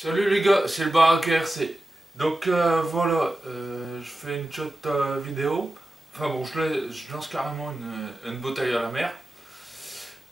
Salut les gars, c'est le Barack RC. Donc euh, voilà, euh, je fais une shot euh, vidéo. Enfin bon, je, lance carrément une, une, bouteille à la mer.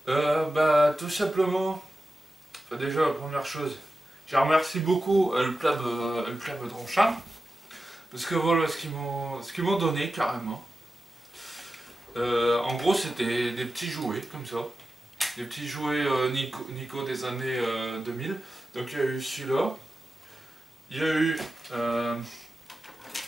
bah tout simplement, déjà la première chose, je remercie beaucoup le club, le club de. Parce que voilà ce qu'ils m'ont donné carrément. en gros c'était des petits jouets comme ça des petits jouets euh, Nico, des années 2000. Euh, Donc il y a eu celui-là. Il y a eu euh,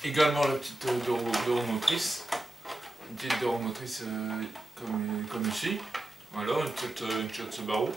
également la petite doromotrice. Une petite doromotrice comme, comme ici. Voilà, une petite, une petite Subaru.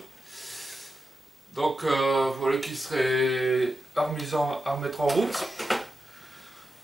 Donc voilà qui serait à remettre en route.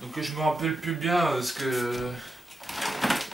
Donc je me rappelle plus bien ce que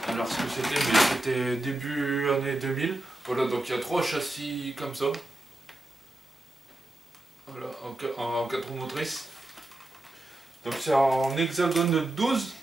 alors ce que c'était, mais c'était début année 2000. Voilà, donc il y a trois châssis comme ça. Voilà, en, 4 roues motrices. Donc c'est en hexagone de 12.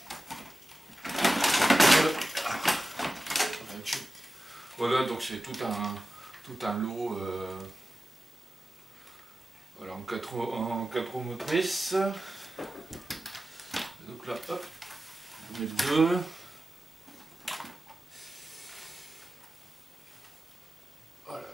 Voilà, donc c'est tout un, tout un lot euh, voilà, en 4 en quatre roues motrices. Donc là, hop, on met deux.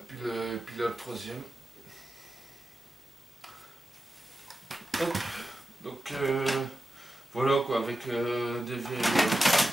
Puis, puis là le troisième. Donc euh, voilà quoi, avec euh, des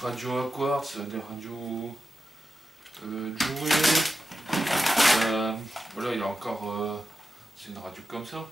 radios à quartz, des radios euh, euh, voilà, il a encore. c'est une radio comme ça.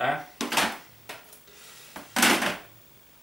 Hein?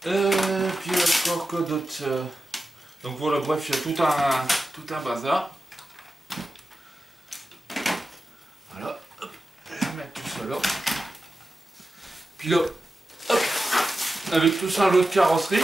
Puis encore quoi d'autre Donc voilà, bref, il y a tout un, tout un bazar. Puis là, hop, avec tout ça, l'autre carrosserie.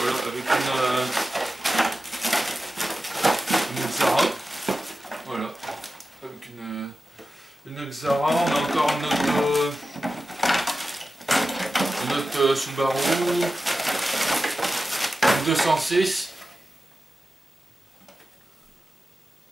Voilà, avec une, euh, une Xara. Voilà, avec une, une Xara. On a encore notre, notre euh, Subaru. Une 206.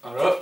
Voilà.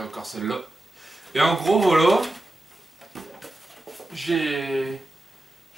encore celle-là. Et en gros, voilà, j'ai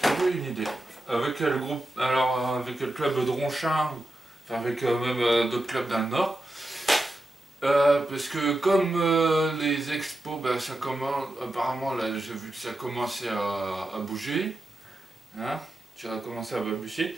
eu une idée. Avec le groupe, alors avec le club de Ronchin, enfin avec euh, même euh, d'autres clubs dans le Nord. Euh, parce que comme les expos, ben, ça commence, apparemment là j'ai vu que ça commençait à, bouger, hein, ça a commencé à bouger.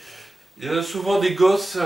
Il y a souvent des gosses,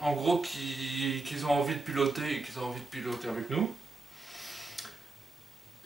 en gros, qui, qui ont envie de piloter et qui ont envie de piloter avec nous.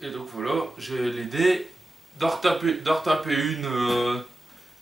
Et donc voilà, j'ai l'idée d'en retaper, une, euh,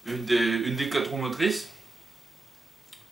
une, des, une des quatre roues motrices.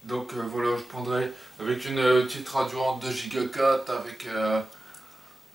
Donc euh, voilà, je prendrai avec une euh, petite radio en 2 Go 4 avec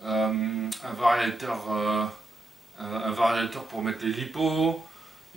un variateur un, variateur pour mettre les lipos,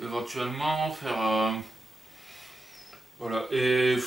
éventuellement faire voilà et,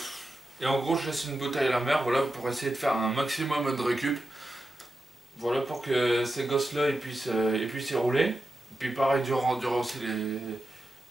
et en gros je laisse une bouteille à la mer voilà pour essayer de faire un maximum de récup voilà pour que ces gosses-là puissent, euh, puissent y rouler. Et puis pareil, durant, durant aussi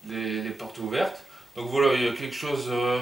les, les, portes ouvertes. Donc voilà, il y a quelque chose euh,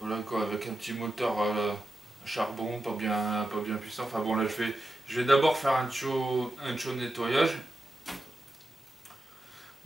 voilà, quoi, avec un petit moteur euh, à charbon, pas bien, pas bien puissant. Enfin bon, là je vais, je vais d'abord faire un chaud, un nettoyage.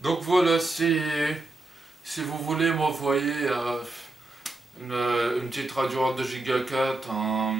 Donc voilà, si, si vous voulez m'envoyer une, une, petite radio de Giga 4 en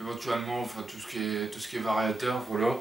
éventuellement enfin tout ce qui est tout ce qui est variateur voilà.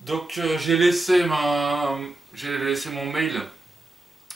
Donc euh, j'ai laissé ma j'ai laissé mon mail.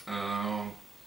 Euh,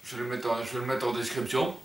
je, vais le mettre en, je vais le mettre en description.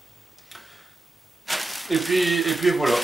Et puis et puis voilà.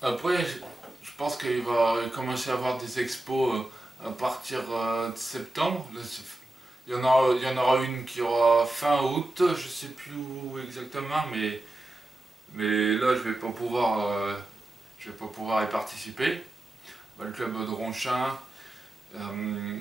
Après je pense qu'il va commencer à avoir des expos euh, à partir de septembre. Il y, en aura, il y en aura une qui aura fin août. Je sais plus exactement mais mais là, je vais pas pouvoir, euh, je vais pas pouvoir y participer. Bah, le club de Ronchin, euh,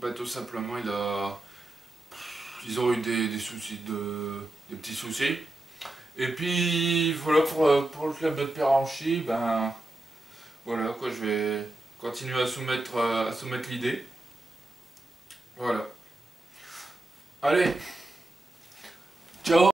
bah, tout simplement, il a, ils ont eu des, soucis, de, des petits soucis. Et puis voilà pour, euh, pour le club de Perranchy, ben voilà quoi, je vais continuer à soumettre, à soumettre l'idée. Voilà. Allez, ciao